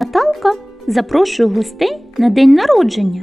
Наталка запрошує гостей на день народження.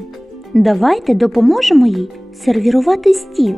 Давайте допоможемо їй сервірувати стіл.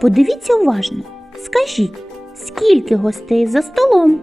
Подивіться уважно, скажіть, скільки гостей за столом?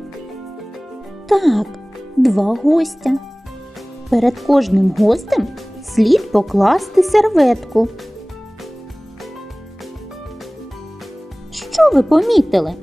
Так, два гостя. Перед кожним гостем слід покласти серветку. Що ви помітили?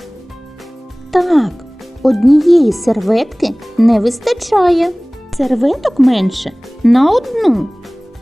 Так, однієї серветки не вистачає. Серветок менше на одну.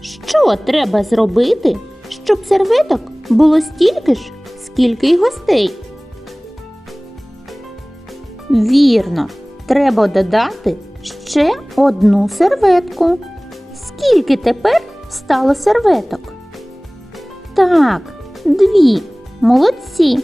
Що треба зробити, щоб серветок було стільки ж, скільки й гостей? Вірно, треба додати ще одну серветку. Скільки тепер стало серветок? Так, дві. Молодці.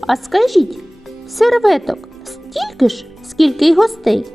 А скажіть, серветок стільки ж, скільки й гостей?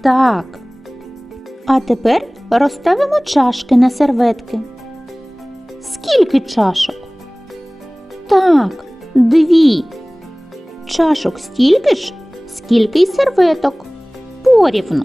Так. А тепер розставимо чашки на серветки. Скільки чашок? Так, дві. Чашок стільки ж, скільки й серветок. Порівну.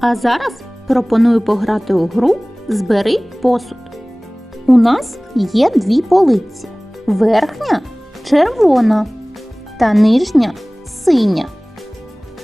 А зараз пропоную пограти у гру Збери посуд. У нас є дві полиці. Верхня червона та нижня синя.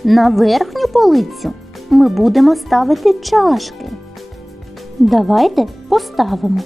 На верхню полицю ми будемо ставити чашки. Давайте поставимо.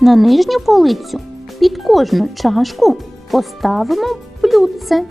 На нижню полицю під кожну чашку поставимо блюдце.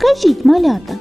Скажіть, малята,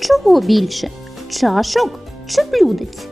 чого більше? Чашок чи блюдець?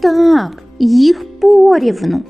Так, їх порівну.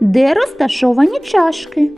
Де розташовані чашки?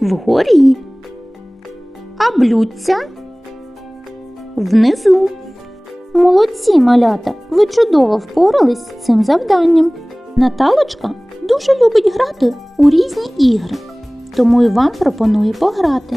Вгорі. А блюдця? Внизу. Молодці, малята, ви чудово впорались з цим завданням. Наталочка дуже любить грати у різні ігри тому і вам пропоную пограти.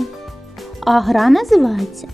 А гра називається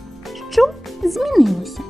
Що змінилося?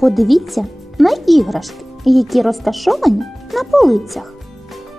Подивіться на іграшки, які розташовані на полицях.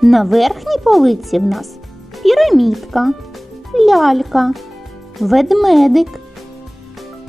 На верхній полиці в нас пірамідка, лялька, ведмедик.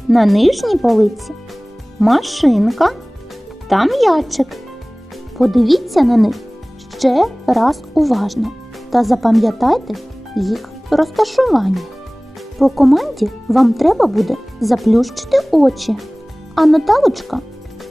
На нижній полиці машинка та м'ячик. Подивіться на них ще раз уважно та запам'ятайте їх розташування. По команді вам треба буде заплющити очі, а Наталочка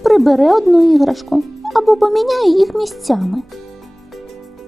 прибере одну іграшку або поміняє їх місцями.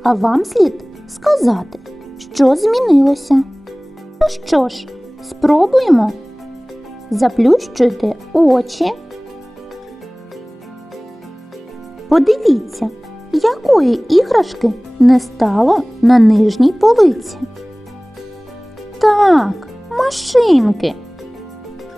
А вам слід сказати, що змінилося. Ну що ж, спробуємо. Заплющуйте очі. Подивіться, якої іграшки не стало на нижній полиці. Так, машинки.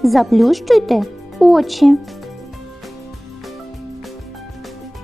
Заплющуйте очі.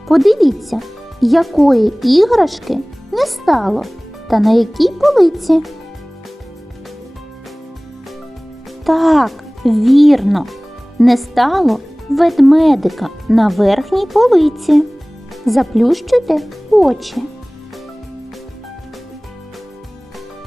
Подивіться, якої іграшки не стало та на якій полиці. Так, вірно, не стало ведмедика на верхній полиці. Заплющуйте очі.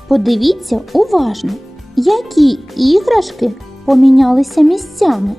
Подивіться уважно, які іграшки помінялися місцями.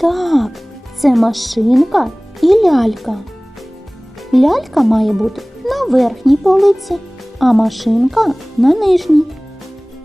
Так, це машинка і лялька. Лялька має бути на верхній полиці, а машинка на нижній.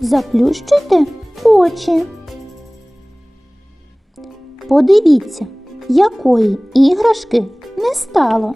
Заплющуйте очі. Подивіться, якої іграшки не стало.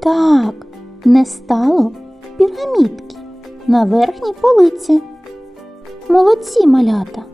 Так, не стало пірамідки на верхній полиці. Молодці малята!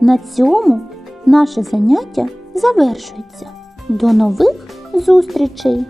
На цьому наше заняття завершується. До нових зустрічей!